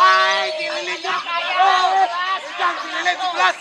Ay, tiene letra. Oh, tiene letra.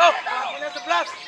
Oh, tiene letra.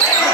Yeah.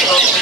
Oh,